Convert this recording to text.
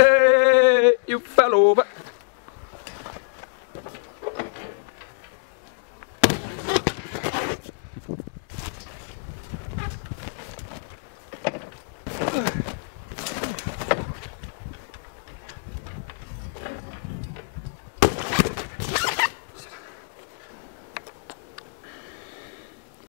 Hey, you fell over.